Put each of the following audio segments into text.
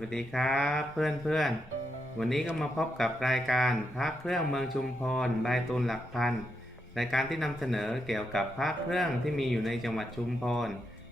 วัสดีครับเพื่อนเพื่อนวันนี้ก็มาพบกับรายการพระเครื่องเมืองชุมพรบายตูนหลักพันรายการที่นำเสนอเกี่ยวกับพระเครื่องที่มีอยู่ในจังหวัดชุมพร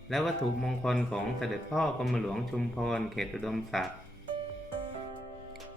และวัตถุมงคลของเสด็จพ่อกรมหลวงชุมพรเขตอุดมศักดิ์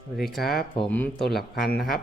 สวัสดีครับผมตูนหลักพันนะครับ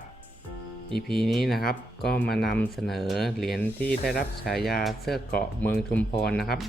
EP นี้นะครับก็มานำเสนอเหรียญที่ได้รับฉายาเสื้อเกาะเมืองชุมพรนะครับ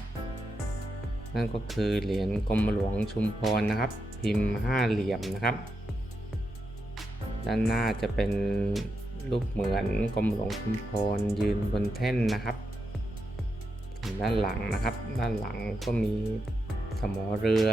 นั่นก็คือเหรียญกรมหลวงชุมพรนะครับ พิมพ์ห้าเหลี่ยมนะครับ ด้านหน้าจะเป็นรูปเหมือนกรมหลวงชุมพรยืนบนแท่นนะครับ ด้านหลังนะครับ ด้านหลังก็มีสมอเรือ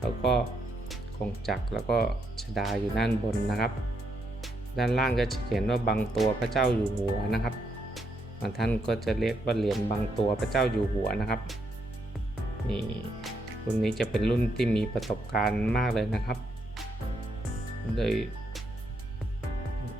แล้วก็กงจักรแล้วก็ชดาอยู่ด้านบนนะครับ ด้านล่างก็จะเขียนว่าบางตัวพระเจ้าอยู่หัวนะครับบางท่านก็จะเรียกว่าเหรียญบางตัวพระเจ้าอยู่หัวนะครับนี่ รุ่นนี้จะเป็นรุ่นที่มีประสบการณ์มากเลยนะครับ โดย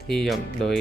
ที่โดย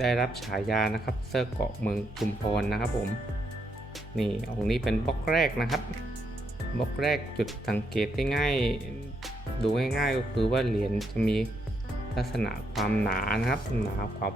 ได้รับฉายานะครับเสื้อเกาะเมืองชุมพรนะครับผม นี่องค์นี้เป็นบล็อกแรกนะครับบล็อกแรกจุดสังเกตได้ง่ายดูง่ายๆก็คือว่าเหรียญจะมีลักษณะความหนานะครับหนากว่า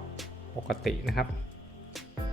ปกตินะครับ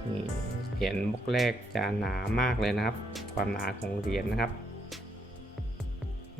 นี่เหรียญบล็อกแรกจะหนามากเลยนะครับ ความหนาของเหรียญนะครับ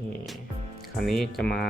นี่คราวนี้จะมา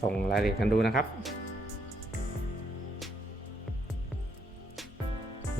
ส่งรายละเอียดกันดูนะครับ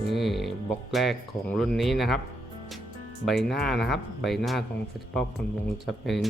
นี่บล็อกแรกของรุ่นนี้นะครับ ใบหน้านะครับ ใบหน้าของเซตป๊อปคนวงจะเป็น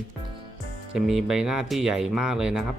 จะมีใบหน้าที่ใหญ่มากเลยนะครับ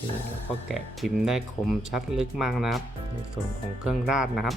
นี่แล้วก็แกะพิมพ์ได้คมชัดลึกมากนะครับ ในส่วนของเครื่องราดนะครับ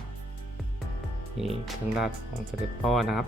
นี่เครื่องราชของเสด็จพ่อนะครับ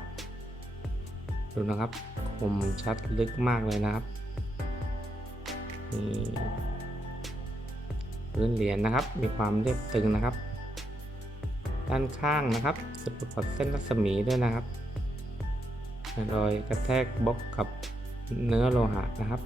ดูนะครับคมชัดลึกมากเลยนะครับนี่พื้นเหรียญนะครับ มีความเรียบตึงนะครับ ด้านข้างนะครับจะประกอบเส้นรัศมีด้วยนะครับรอยกระแทกบล็อกกับเนื้อโลหะนะครับ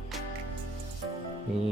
นี่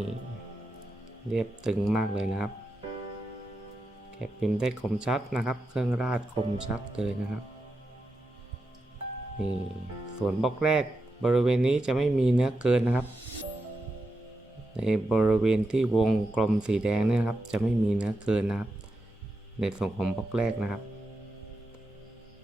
เรียบตึงมากเลยนะครับแกะพิมพ์ได้คมชัดนะครับ เครื่องราดคมชัดเลยนะครับนี่ ส่วนบล็อกแรกบริเวณนี้จะไม่มีเนื้อเกินนะครับ ในบริเวณที่วงกลมสีแดงเนี่ยนะครับ จะไม่มีเนื้อเกินนะครับ ในส่วนของบล็อกแรกนะครับ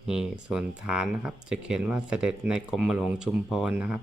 นี่ส่วนฐานนะครับ จะเขียนว่าเสด็จในกรมหลวงชุมพรนะครับ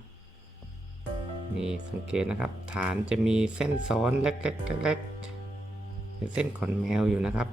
นี่สังเกตนะครับ ฐานจะมีเส้นซ้อนเล็กๆเป็นเส้นขนแมวอยู่นะครับ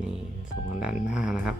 นี่ส่วนด้านหน้านะครับ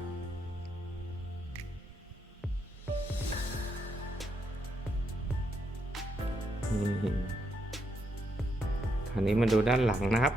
คราวนี้มาดูด้านหลังนะครับ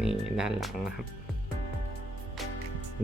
นี่ด้านหลังนะครับ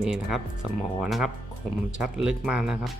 นี่นะครับสมอนะครับคมชัดลึกมากนะครับ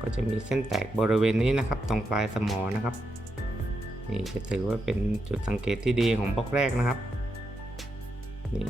ก็จะมีเส้นแตกบริเวณนี้นะครับ ตรงปลายสมอนะครับ นี่จะถือว่าเป็นจุดสังเกตที่ดีของบล็อกแรกนะครับ นี่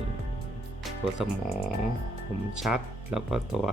ตัวสมอคมชัดแล้วก็ตัว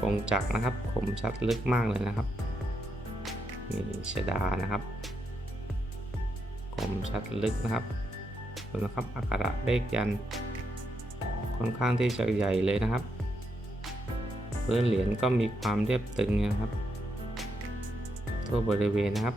กงจักรนะครับคมชัดลึกมากเลยนะครับนี่ชดานะครับคมชัดลึกนะครับดูนะครับอักขระเลขยัน ค่อนข้างที่จะใหญ่เลยนะครับพื้นเหรียญก็มีความเรียบตึงนะครับ ทั่วบริเวณนะครับ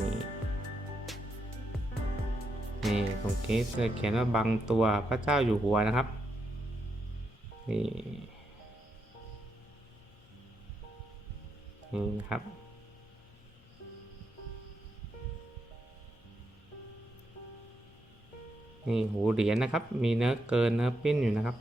นี่นี่ตรงนี้จะเขียนว่าบางตัวพระเจ้าอยู่หัวนะครับ นี่ นี่นะครับ นี่หูเหรียญนะครับ มีเนื้อเกินเนื้อปิ้นอยู่นะครับ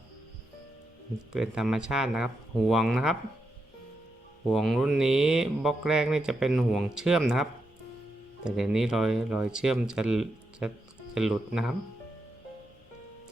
เป็นธรรมชาตินะครับ ห่วงนะครับ ห่วงรุ่นนี้บล็อกแรกนี่จะเป็นห่วงเชื่อมนะครับ แต่เดี๋ยวนี้รอยรอยเชื่อมจะจะจะหลุดนะครับ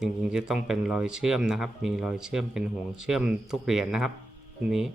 จริงๆจะต้องเป็นรอยเชื่อมนะครับ มีรอยเชื่อมเป็นห่วงเชื่อมทุกเหรียญนะครับนี้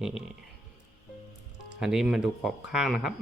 นี่อันนี้มาดูขอบข้างนะครับ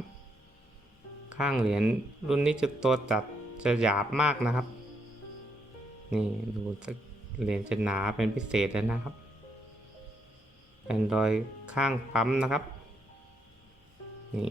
ข้างเหรียญรุ่นนี้จะตัวจัดจะหยาบมากนะครับ นี่ดูเหรียญจะหนาเป็นพิเศษเลยนะครับ เป็นรอยข้างปั๊มนะครับนี่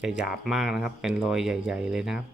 จะหยาบมากนะครับ เป็นรอยใหญ่ ๆ เลยนะครับ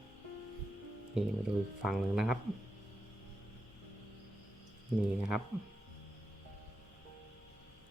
นี่มาดูฝั่งหนึ่งนะครับ นี่นะครับ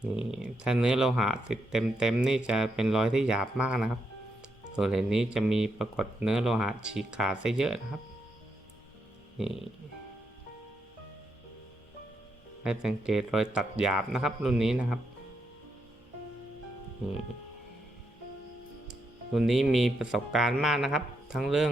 นี่ถ้าเนื้อโลหะติดเต็มเต็มๆนี่จะเป็นรอยที่หยาบมากนะครับส่วนเหรียญนี้จะมีปรากฏเนื้อโลหะฉีกขาดซะเยอะนะครับ นี่ให้สังเกตรอยตัดหยาบนะครับ รุ่นนี้นะครับนี่รุ่นนี้มีประสบการณ์มากนะครับ ทั้งเรื่อง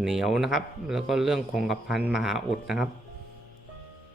เหนียวนะครับ แล้วก็เรื่องคงกระพันมหาอุดนะครับ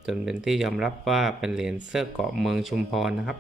จนเป็นที่ยอมรับว่าเป็นเหรียญเสื้อเกาะเมืองชุมพรนะครับ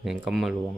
เหรียญกรมหลวง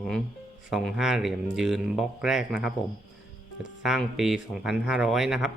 ทรงห้าเหลี่ยมยืนบล็อกแรกนะครับผมสร้างปี 2500 นะครับ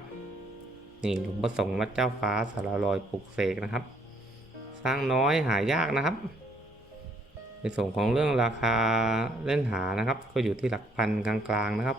นี่หลวงพ่อสงฆ์วัดเจ้าฟ้าสารลอยปลุกเสกนะครับ สร้างน้อยหายากนะครับ ในส่วนของเรื่องราคาเล่นหานะครับ ก็อยู่ที่หลักพันกลางๆนะครับ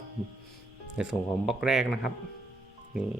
ในส่วนของบล็อกแรกนะครับ นี่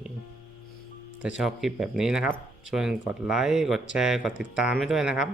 ถ้าชอบคลิปแบบนี้นะครับ ช่วยกดไลค์ กดแชร์ กดติดตามให้ด้วยนะครับ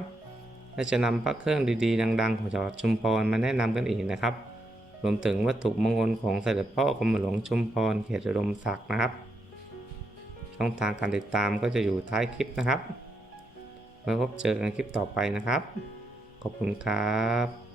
และจะนำพระเครื่องดีๆ ดัง ๆ ของจังหวัดชุมพรมาแนะนำกันอีกนะครับ รวมถึงวัตถุมงคลของเสด็จพ่อกรมหลวงชุมพรเขตอุดมศักดิ์นะครับ ช่องทางการติดตามก็จะอยู่ท้ายคลิปนะครับไว้พบเจอกันคลิปต่อไปนะครับ ขอบคุณครับ